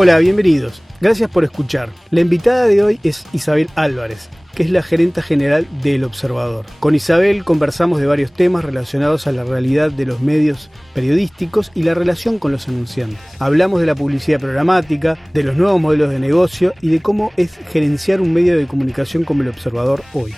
Hola, bienvenidos. Gracias por escuchar. La invitada de hoy es Isabel Álvarez, que es la gerenta general del Observador. Con Isabel conversamos de varios temas relacionados a la realidad de los medios periodísticos y la relación con los anunciantes. Hablamos de la publicidad programática, de los nuevos modelos de negocio y de cómo es gerenciar un medio de comunicación como el Observador hoy.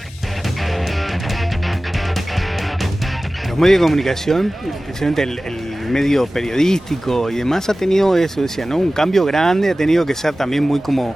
Los medios de comunicación, especialmente el, el medio periodístico y demás ha tenido eso, decía, ¿no? Un cambio grande, ha tenido que ser también muy como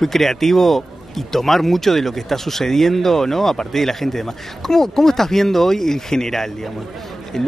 muy creativo y tomar mucho de lo que está sucediendo, ¿no? A partir de la gente y demás. ¿Cómo, cómo estás viendo hoy en general, digamos,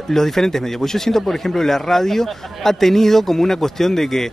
los diferentes medios? Pues yo siento, por ejemplo, la radio ha tenido como una cuestión de que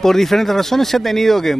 por diferentes razones se ha tenido que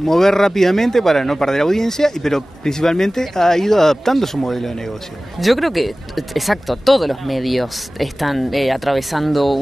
mover rápidamente para no perder audiencia, pero principalmente ha ido adaptando su modelo de negocio. Yo creo que, exacto, todos los medios están eh, atravesando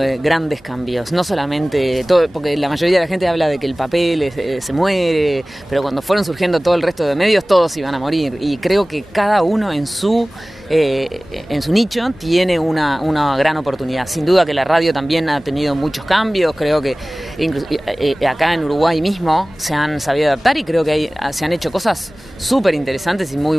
eh, grandes cambios, no solamente, porque la mayoría de la gente habla de que el papel eh, se muere, pero cuando fueron surgiendo todo el resto de medios, todos iban a morir, y creo que cada uno en su eh, en su nicho tiene una, una, gran oportunidad. Sin duda que la radio también ha tenido muchos cambios, creo que eh, eh, acá en Uruguay mismo se han sabido adaptar y creo que se han hecho cosas súper interesantes y muy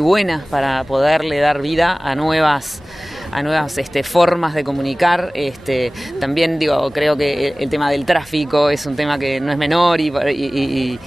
buenas para poderle dar vida a nuevas a nuevas este, formas de comunicar. Este, también digo, creo que el, tema del tráfico es un tema que no es menor y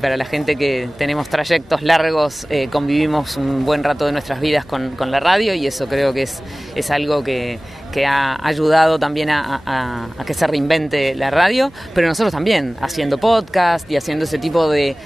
para la gente que tenemos trayectos largos eh, convivimos un buen rato de nuestras vidas con, la radio y eso creo que es, es algo que, ha ayudado también a, que se reinvente la radio, pero nosotros también, haciendo podcast y haciendo ese tipo de,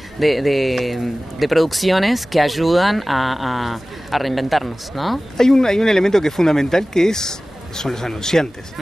producciones que ayudan a, reinventarnos. ¿no? Hay, un, hay un elemento que es fundamental que es son los anunciantes.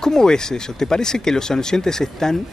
¿Cómo ves eso? ¿Te parece que los anunciantes están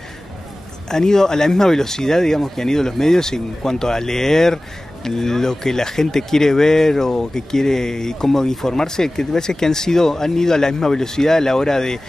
han ido a la misma velocidad, digamos, que han ido los medios en cuanto a leer lo que la gente quiere ver o que quiere cómo informarse, que parece que han sido, han ido a la misma velocidad a la hora de,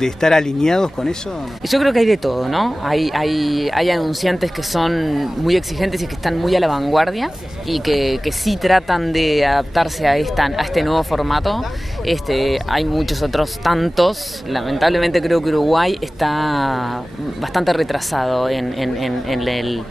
estar alineados con eso? Yo creo que hay de todo, ¿no? Hay, hay, hay anunciantes que son muy exigentes y que están muy a la vanguardia y que, que sí tratan de adaptarse a, esta, a este nuevo formato. Este, hay muchos otros tantos. Lamentablemente creo que Uruguay está bastante retrasado en, en, en el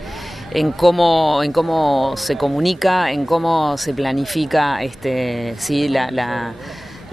en cómo, en cómo se comunica, en cómo se planifica este, sí, la, la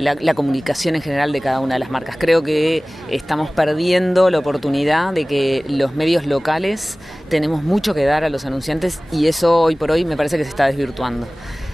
la, comunicación en general de cada una de las marcas. Creo que estamos perdiendo la oportunidad de que los medios locales tenemos mucho que dar a los anunciantes y eso hoy por hoy me parece que se está desvirtuando.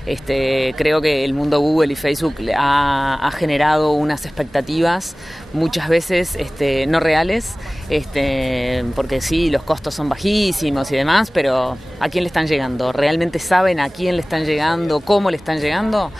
Este, creo que el mundo Google y Facebook ha, generado unas expectativas muchas veces este, no reales, este, porque sí, los costos son bajísimos y demás, pero ¿a quién le están llegando? ¿Realmente saben a quién le están llegando? ¿Cómo le están llegando?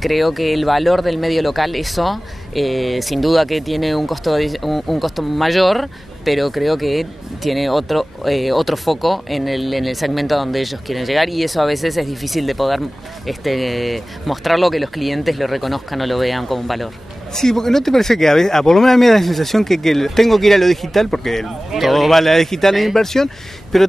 Creo que el valor del medio local, eso, eh, sin duda que tiene un costo, un costo mayor, pero creo que tiene otro, eh, otro foco en el, en el segmento donde ellos quieren llegar y eso a veces es difícil de poder este, mostrarlo, que los clientes lo reconozcan o lo vean como un valor. Sí, porque no te parece que a veces, por lo menos a mí me da la sensación que, tengo que ir a lo digital, porque todo va a la digital en inversión, pero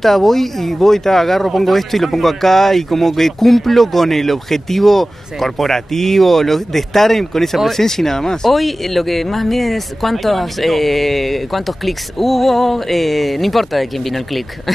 ta, voy y voy, ta, agarro, pongo esto y lo pongo acá y como que cumplo con el objetivo corporativo de estar con esa presencia y nada más. Hoy lo que más miden es cuántos, eh, cuántos clics hubo, eh, no importa de quién vino el clic.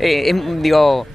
Eh, em, digo,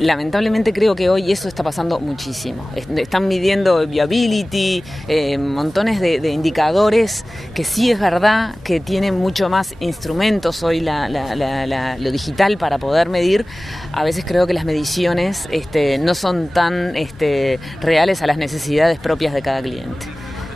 lamentablemente creo que hoy eso está pasando muchísimo. Están midiendo viability, eh, montones de, indicadores que sí es verdad que tienen mucho más instrumentos hoy lo digital para poder medir. A veces creo que las mediciones este, no son tan este, reales a las necesidades propias de cada cliente.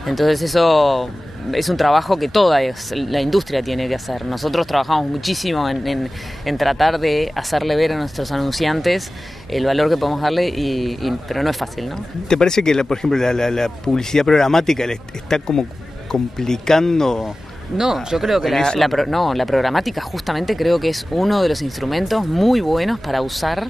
Entonces eso es un trabajo que toda la industria tiene que hacer. Nosotros trabajamos muchísimo en, tratar de hacerle ver a nuestros anunciantes el valor que podemos darle, y, pero no es fácil, ¿no? ¿Te parece que, por ejemplo, la, publicidad programática está como complicando... No, yo creo que la, no, la programática justamente creo que es uno de los instrumentos muy buenos para usar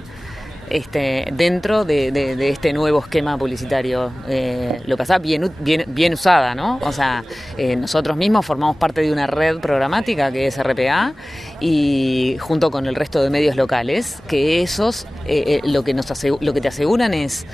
este, dentro de, este nuevo esquema publicitario. Eh, lo pasa bien, bien, bien usada, ¿no? O sea, eh, nosotros mismos formamos parte de una red programática que es RPA y junto con el resto de medios locales, que esos eh, lo, que nos lo que te aseguran es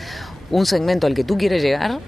un segmento al que tú quieres llegar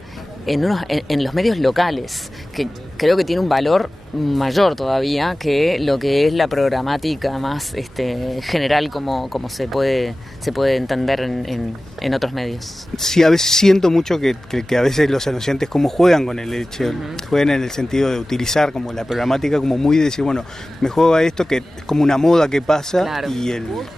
en, unos, en, los medios locales, que creo que tiene un valor mayor todavía que lo que es la programática más este, general como, como se puede se puede entender en, en, otros medios. Sí, a veces siento mucho que, que, a veces los anunciantes como juegan con el hecho, juegan en el sentido de utilizar como la programática como muy de decir, bueno, me juego a esto que es como una moda que pasa y el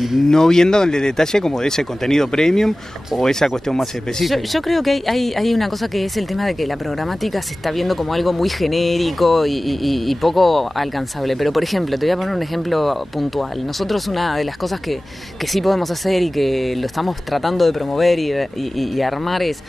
y no viendo el detalle como de ese contenido premium o esa cuestión más específica. Yo, creo que hay, hay, una cosa que es el tema de que la programática se está viendo como algo muy genérico y, poco alcanzable. Pero, por ejemplo, te voy a poner un ejemplo puntual. Nosotros una de las cosas que, que sí podemos hacer y que lo estamos tratando de promover y, armar es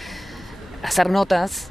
hacer notas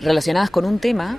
relacionadas con un tema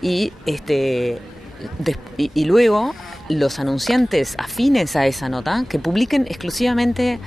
y este y, luego los anunciantes afines a esa nota que publiquen exclusivamente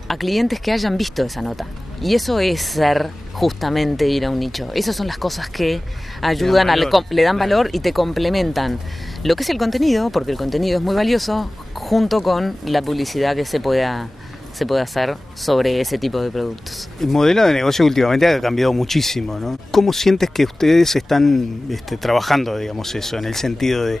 a clientes que hayan visto esa nota. Y eso es ser justamente ir a un nicho. Esas son las cosas que ayudan, le dan, a, le dan valor y te complementan lo que es el contenido, porque el contenido es muy valioso, junto con la publicidad que se pueda se puede hacer sobre ese tipo de productos. El modelo de negocio últimamente ha cambiado muchísimo, ¿no? ¿Cómo sientes que ustedes están este, trabajando, digamos, eso, en el sentido de,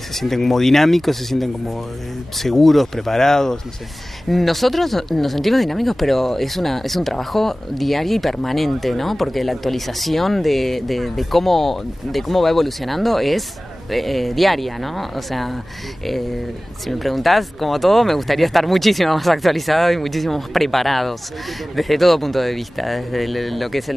se sienten como dinámicos, se sienten como eh, seguros, preparados, no sé? Nosotros nos sentimos dinámicos, pero es una es un trabajo diario y permanente, ¿no? Porque la actualización de, de cómo de cómo va evolucionando es eh, diaria, ¿no? O sea, eh, si me preguntás, como todo, me gustaría estar muchísimo más actualizado y muchísimo más preparados desde todo punto de vista, desde lo que es el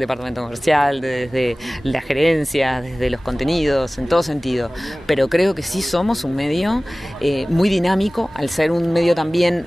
departamento comercial, desde la gerencia, desde los contenidos, en todo sentido. Pero creo que sí somos un medio eh, muy dinámico, al ser un medio también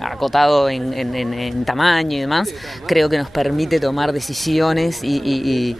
acotado en, tamaño y demás, creo que nos permite tomar decisiones y y,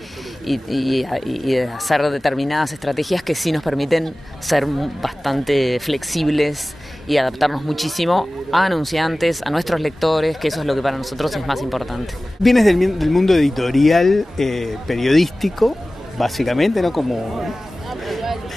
hacer determinadas estrategias que sí nos permiten ser bastante flexibles y adaptarnos muchísimo a anunciantes, a nuestros lectores, que eso es lo que para nosotros es más importante. Vienes del, mundo editorial eh, periodístico, básicamente, ¿no? Como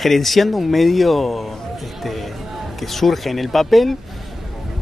gerenciando un medio este, que surge en el papel,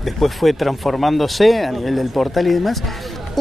después fue transformándose a nivel del portal y demás.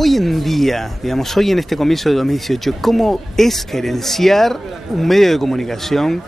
Hoy en día, digamos, hoy en este comienzo de 2018, ¿cómo es gerenciar un medio de comunicación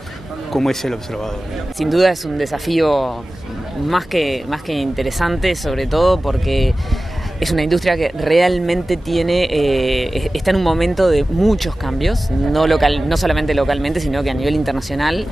como es el observador? Sin duda es un desafío más que, más que interesante, sobre todo porque es una industria que realmente tiene eh, está en un momento de muchos cambios, no, local, no solamente localmente, sino que a nivel internacional.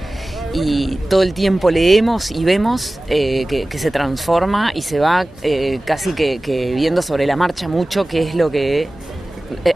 Y todo el tiempo leemos y vemos eh, que, se transforma y se va eh, casi que, que, viendo sobre la marcha mucho qué es lo que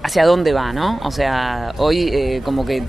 hacia dónde va, ¿no? O sea, hoy como que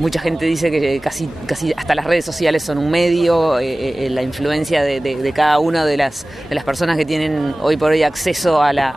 Mucha gente dice que casi, casi hasta las redes sociales son un medio, eh, eh, eh, la influencia de, cada una de las, de las personas que tienen hoy por hoy acceso a, la,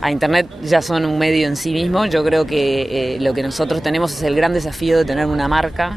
a, Internet ya son un medio en sí mismo. Yo creo que lo que nosotros tenemos es el gran desafío de tener una marca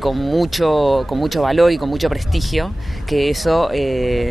con, mucho, con mucho valor y con mucho prestigio, que eso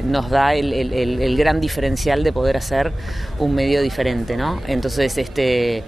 nos da el, el, gran diferencial de poder hacer un medio diferente. ¿no? Entonces, este,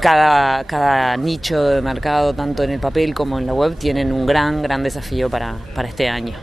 cada, cada nicho de mercado, tanto en el papel como en la web, tienen un gran, gran desafío para, este año.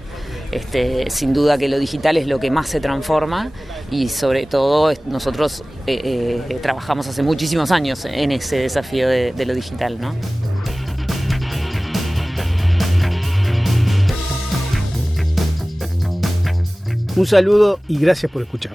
Este, sin duda que lo digital es lo que más se transforma y sobre todo nosotros eh, eh, trabajamos hace muchísimos años en ese desafío de, de lo digital. ¿no? Un saludo y gracias por escuchar.